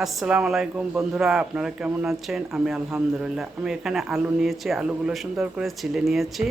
আসসালামু আলাইকুম বন্ধুরা, আপনারা কেমন আছেন? আমি আলহামদুলিল্লাহ। আমি এখানে আলু নিয়েছি, আলুগুলো সুন্দর করে ছিলে নিয়েছি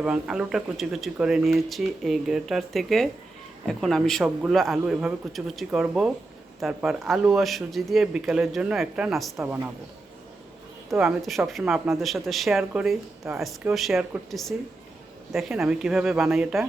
এবং আলুটা কুচি কুচি করে নিয়েছি এই গ্রেটার থেকে। এখন আমি সবগুলো আলু এভাবে কুচি কুচি করব, তারপর আলু আর সুজি দিয়ে বিকালের জন্য একটা নাস্তা বানাবো। তো আমি তো সবসময় আপনাদের সাথে শেয়ার করি, তো আজকেও শেয়ার করতেছি। দেখেন আমি কীভাবে বানাই এটা।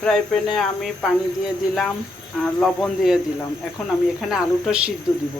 ফ্রাই প্যানে আমি পানি দিয়ে দিলাম আর লবণ দিয়ে দিলাম। এখন আমি এখানে আলুটা সিদ্ধ দিব।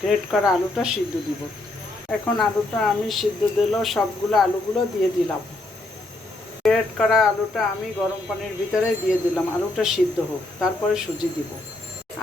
গ্রেট করা আলুটা সিদ্ধ দিব। এখন আলুটা আমি সিদ্ধ দিল, সবগুলো আলুগুলো দিয়ে দিলাম। গ্রেট করা আলুটা আমি গরম পানির ভিতরে দিয়ে দিলাম। আলুটা সিদ্ধ হোক, তারপরে সুজি দিব।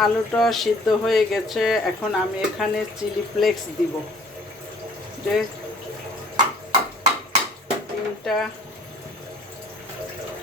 আলুটা সিদ্ধ হয়ে গেছে, এখন আমি এখানে চিলি ফ্লেক্স দিব। যে তিনটা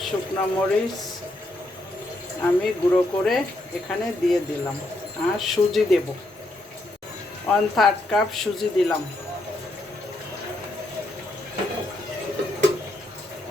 শুকনো মরিচ আমি গুঁড়ো করে এখানে দিয়ে দিলাম। আর সুজি দেব। ওয়ান থার্ড কাপ সুজি দিলাম।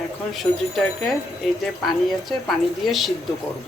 এখন সুজিটাকে এই যে পানি আছে, পানি দিয়ে সিদ্ধ করব।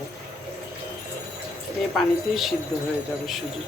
এই পানিতেই সিদ্ধ হয়ে যাবে সুজি।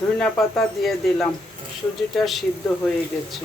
ধনিয়া পাতা দিয়ে দিলাম। সুজিটা সিদ্ধ হয়ে গেছে।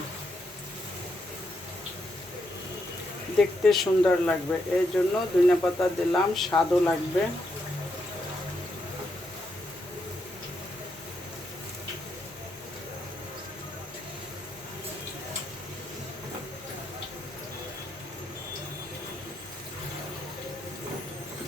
দেখতে সুন্দর লাগবে। এই জন্য ধনিয়া পাতা দিলাম, স্বাদও লাগবে।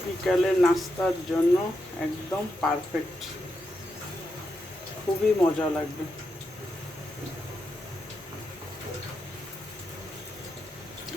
বিকালে নাস্তার জন্য একদম পারফেক্ট। খুবই মজা লাগবে।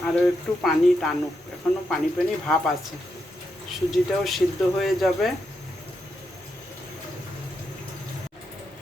আরও একটু পানি টানুক। এখনও পানি পানি ভাব আছে। সুজিটাও সিদ্ধ হয়ে যাবে।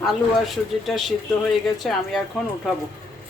আলু আর সুজিটা সিদ্ধ হয়ে গেছে, আমি এখন উঠাবো।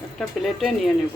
একটা প্লেটে নিয়ে নেব।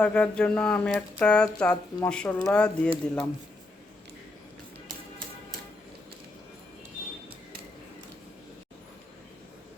লাগার জন্য আমি একটা চাট মশলা দিয়ে দিলাম।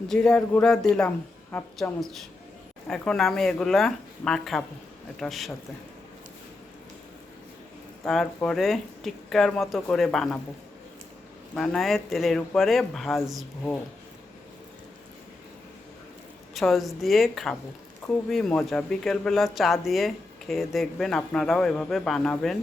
জিরার গুঁড়া দিলাম হাফ চামচ। এখন আমি এগুলা মাখাবো এটার সাথে। তারপরে টিক্কার মতো করে বানাবো। বানায় তেলের উপরে ভাজবো। ছস দিয়ে খাব। খুবই মজা। বিকেলবেলা চা দিয়ে খেয়ে দেখবেন আপনারাও এভাবে বানাবেন।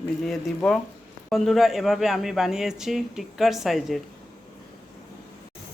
মিলিয়ে দিব। বন্ধুরা, এভাবে আমি বানিয়েছি টিক্কার সাইজের।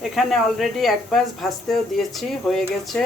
এখানে অলরেডি এক ব্যাস ভাজতেও দিয়েছি, হয়ে গেছে।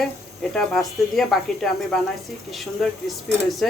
এটা ভাজতে দিয়ে বাকিটা আমি বানাইছি। কি সুন্দর ক্রিস্পি হয়েছে।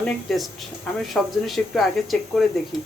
অনেক টেস্ট আমি সব জিনিস একটু আগে চেক করে দেখি,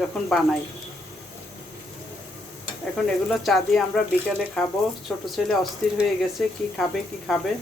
যখন বানাই। এখন এগুলো চা দিয়ে আমরা বিকালে খাব। ছোট ছেলে অস্থির হয়ে গেছে, কি খাবে কি খাবে?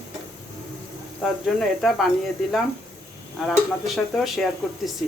তার জন্য এটা বানিয়ে দিলাম। আর আপনাদের সাথেও শেয়ার করতেছি।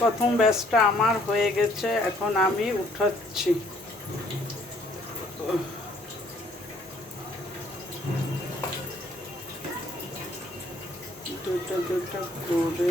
প্রথম ব্যাচটা আমার হয়ে গেছে এখন আমি উঠাচ্ছি। দুটা দুটা করে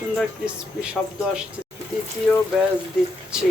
সুন্দর ক্রিস্পি শব্দ আসছে। দ্বিতীয় ব্যাচ দিচ্ছি।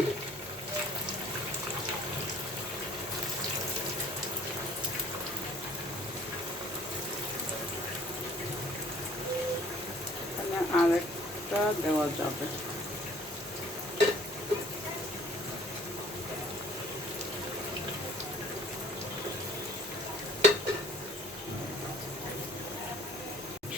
আরেকটা দেওয়া যাবে।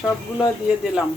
সবগুলো দিয়ে দিলাম।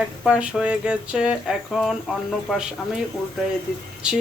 এক পাশ হয়ে গেছে, এখন অন্য পাশ আমি উল্টাই দিচ্ছি।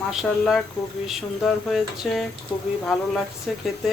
মাসাল্লাহ খুবই সুন্দর হয়েছে, খুবই ভালো লাগছে খেতে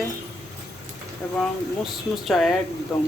এবং মুসমুচা একদম।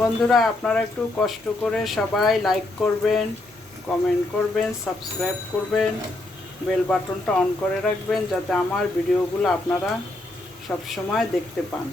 বন্ধুরা, আপনারা একটু কষ্ট করে সবাই লাইক করবেন কমেন্ট করবেন সাবস্ক্রাইব করবেন বেল বাটনটা অন করে রাখবেন, যাতে আমার ভিডিওগুলো আপনারা সব সময় দেখতে পান।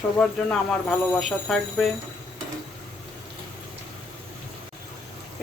সবার জন্য আমার ভালোবাসা থাকবে।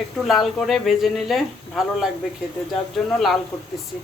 একটু লাল করে ভেজে নিলে ভালো লাগবে খেতে, যার জন্য লাল করতেছি।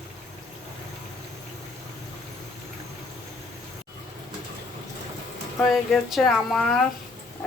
হয়ে গেছে আমার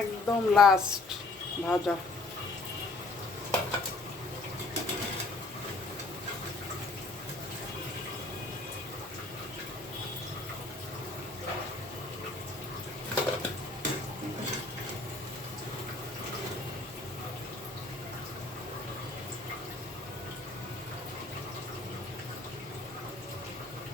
একদম লাস্ট ভাজা।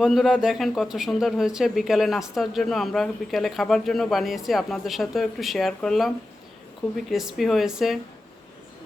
বন্ধুরা, দেখেন কত সুন্দর হয়েছে। বিকালে নাস্তার জন্য আমরা বিকালে খাবার জন্য বানিয়েছি। আপনাদের সাথেও একটু শেয়ার করলাম। খুবই ক্রিস্পি হয়েছে।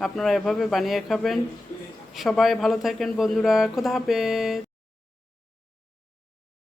আপনারা এভাবে বানিয়ে খাবেন। সবাই ভালো থাকেন বন্ধুরা। খোদা হাফেজ।